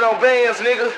it on bands, nigga.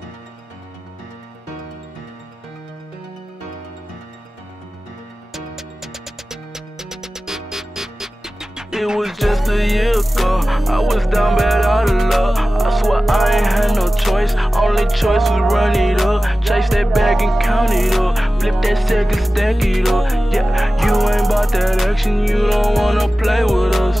It was just a year ago. I was down bad out of luck. I swear I ain't had no choice. Only choice was run it up. Chase that bag and count it up. Flip that second, stack it up. Yeah, you ain't about that action. You don't wanna play with us.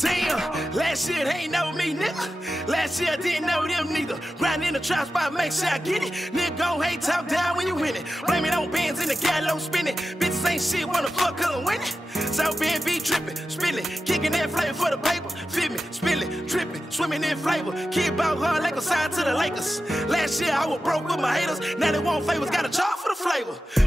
Damn, last year ain't know me, nigga. Last year I didn't know them neither. Grind in the trap spot, make sure I get it. Nigga, go hate, talk down when you win it. Blame it on bands in the gallow spinning. Bitches ain't shit, wanna fuck cause I'm winning. South Bend be tripping, spilling, kicking that flavor for the paper. Feel me, spilling, tripping, swimming in flavor. Kid ball hard like a sign to the Lakers. Last year I was broke with my haters. Now they want favors, got a charge for the flavor.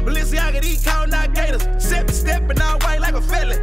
Balenciaga, these call not gators. Step stepping all white like a felon.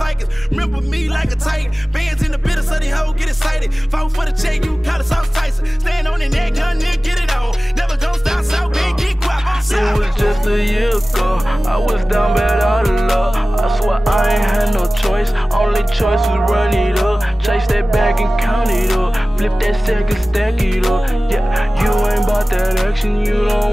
Vikings. Remember me like a tight. Bands in the bitter, so they hoe get excited. Fought for the check, you call us off Tyson. Stand on the neck, gun, nigga, get it on. Never gon' stop, South Bend, get quiet on It South. was just a year ago. I was down bad out of luck. I swear I ain't had no choice. Only choice was run it up. Chase that bag and count it up. Flip that second, stack it up. Yeah, you ain't about that action. You don't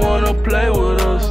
wanna play with us.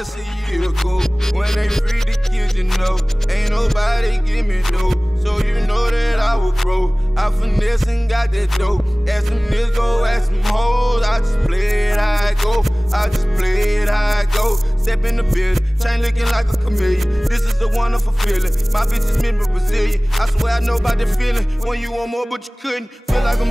Just a year ago when they freed the kids, you know. Ain't nobody give me dough, so you know that I was broke. I finesse and got that dope. Ask some niggas go, ask some hoes. I just play it I go. I just play it I go. Step in the building, chain looking like a chameleon. This is a wonderful feeling. My bitch is for Brazilian. I swear I know about the feeling when you want more, but you couldn't. Feel like I'm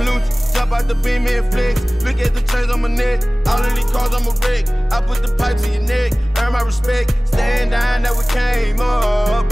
losing. Jump out the beam and flex. Look at the chains on my neck. All of these cars, I'm a wreck. I put the pipes in your neck. Respect. Stand down that we came up.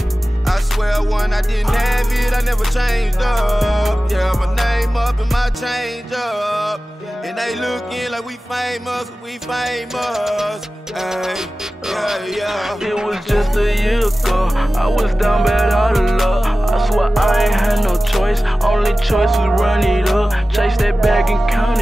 I swear one, I didn't have it, I never changed up. Yeah, my name up and my change up. And they looking like we famous, we famous. Hey, yeah, yeah. It was just a year ago. I was down bad out of luck. I swear I ain't had no choice. Only choice was run it up. Chase that bag and count.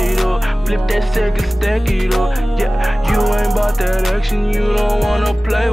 Flip that second, stack it up. Yeah, you ain't about that action, you don't wanna play.